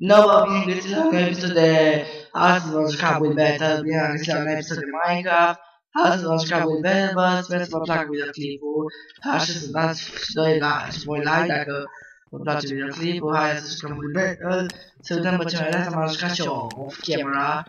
Nouă, bine găsiți la un episod de Astăzi vom juca with Battle, bine am găsit la un episod de Minecraft. Astăzi vom juca with Battle, bă, sper să vă placă videoclipul. Așa să dați și doi la, și voi like dacă vă place videoclipul. Hai să jucăm with Battle Să vedem bă ce mi-a dat, m-am jucat și eu off camera.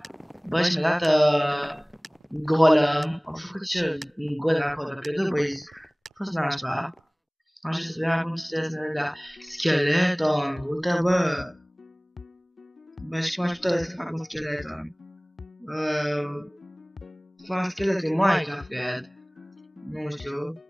Bă, și mi-a dat uh, Golem Am făcut și eu un golem acolo, că după e fost nașpa. Așa să vedem acum ce trebuie să ne dea Skeleton, uite bă Bă, și cum aș putea să fac un skeleton? Uh, fac un skeleton în Minecraft, cred. Nu știu.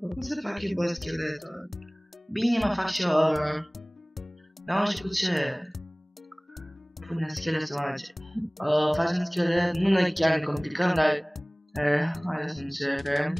Bă, cum să fac eu, bă, skeleton? Bine, mă fac și eu horror. Dar nu știu cu ce. Pune skeleton aici. Uh, facem schelet, nu ne chiar ne complicăm, dar... Eh, hai să începem.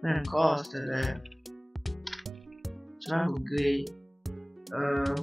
Punem costele. Ceva cu gri. Uh,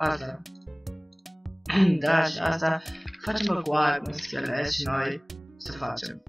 asta. da, și asta facem bă cu aia, cu schelet și noi să facem.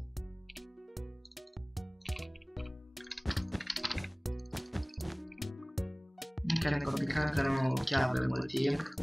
Încă ne complicăm că nu chiar avem mult timp.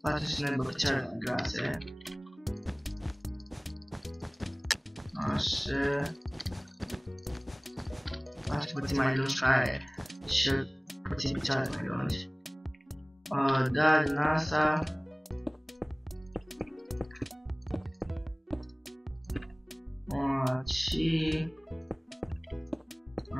Poate și ne băpicioare grase. Așa. Așa puțin mai lungi ca aia. Și puțin picioare mai lungi. Uh, da, din asta... Uh, și...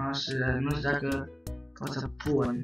Așa, nu știu dacă pot să pun.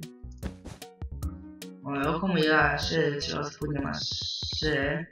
Uh, oricum era așa, ce o să punem așa.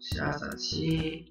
Și asta și...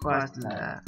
Cu astea.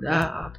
Da.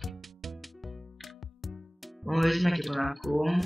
Vom vedea mai până acum.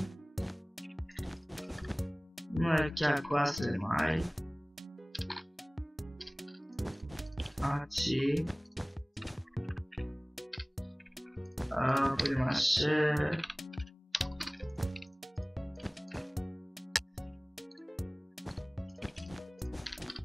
Nu e chiar cu astea mai. Aici. Uh, punem așa.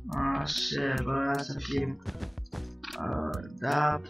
Așa, bă, să fim. Uh, da.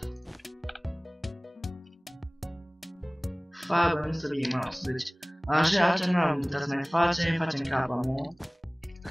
Fabă, nu să fie mouse, deci așa, așa nu am putea să mai facem, facem capa, mu.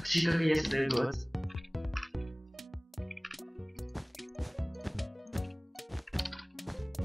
Și cred că este de drăguț.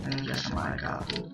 Merge așa mai capul.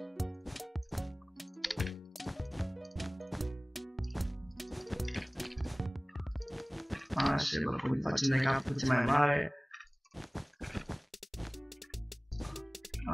Așa, bă, cum facem de cap puțin mai mare.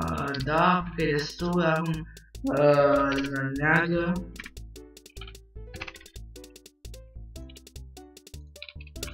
Uh, da, că e destul, acum Uh, Naga.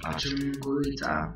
Atribuita.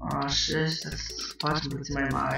Achei Acho que muito mais mal.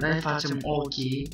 Dai facem ochii.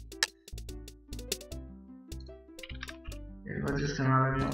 Eu vou dizer que nu avem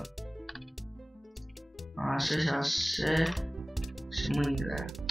Așa și așa și mâinile.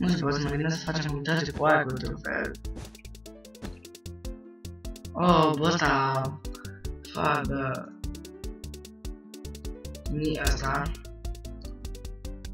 Mă gândesc să facem uitați cu aia cu într-un fel. Oh, bă, ăsta... Fac, bă... Mi asta.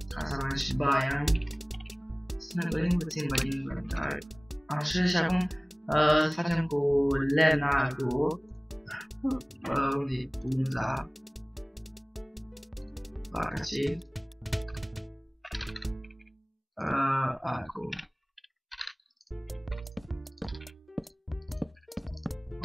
Ca să avem și baia. Să ne gândim puțin bă din inventar. Așa și acum uh, să facem cu lenarul. Uh, unde-i punza? Fac pago.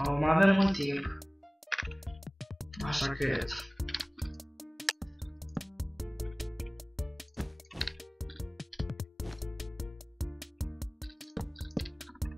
Oh, o mapa era é que antigo. Nossa, é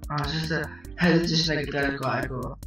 Ah, just a, just like that guy go.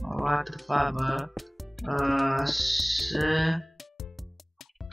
What the fuck? Uh, shit.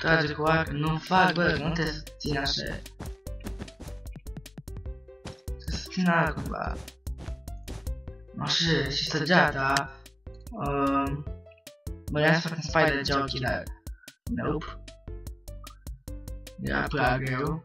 Trage cu aia, nu fac, bă, nu te țin așa. Să țin aia cumva. Așa, și săgeata. Um, Bă, ia să facem spider jockey, dar... Nope. Era prea greu.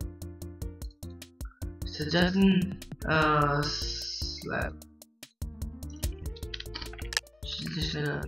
Suggesting uh, slap. Și zici că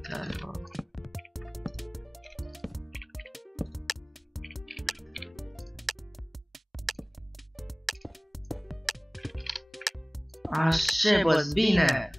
telefon. Așa, bă, bine!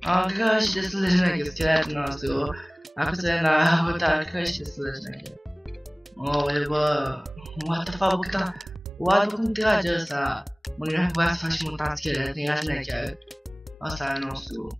Am că și de șmecher scheletul nostru. Vedem la votar, că și de șmecher. Oh, bă, what the fuck, bă, what, cum trage ăsta? Mă gândeam că voia să faci mutant schelet, era șmecher. Asta e nostru.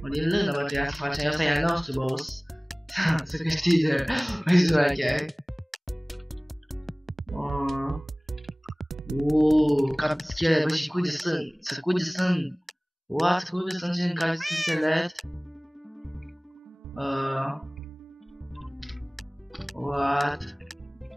Mă, din lână, bă, trebuia să facem, ăsta e nostru, boss. să câștige, mai șmecher. O cara disse que é Sakuji-san. What?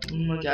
Hmm, क्या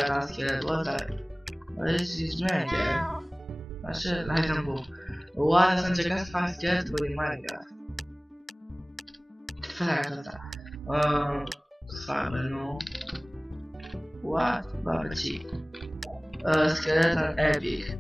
uh, skeleton epic.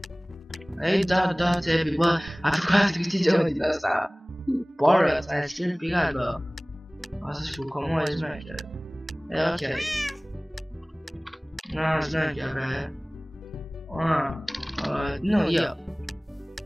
dá dot dot everyone, I've got que join us de Borat, I tá began, bro. Nossa, tipo, como é Smacker? É ok. Não, Smacker, velho. Ah, não, não, yeah.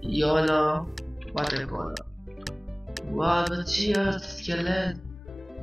YOLO, watercolor. What the cheers, skeleton.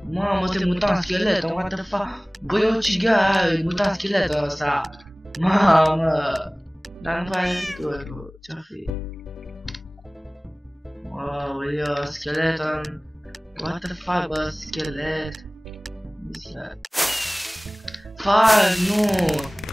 Mano, você mutar um esqueleto, what the fuck? Vou eu te ganhar, mutar um esqueleto, sabe? まあまあ、何回 تقول شوفي واو يا سكيلتون وات ذا فايبر سكيلت فار نو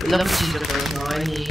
ولا بتشي تقولوني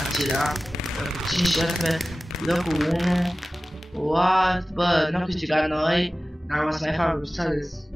أتلا بتشي شرفة لو كونو وات با نكو تقولوني نعم اسمعي فار بسالس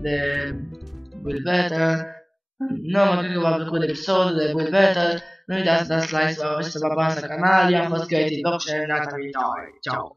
بالباتا نعم أقول لك بقول لك سول بالباتا Noi da Slice West Barbanza Canali, a Foschietti, Doc, Scenata Vittoria. Ciao!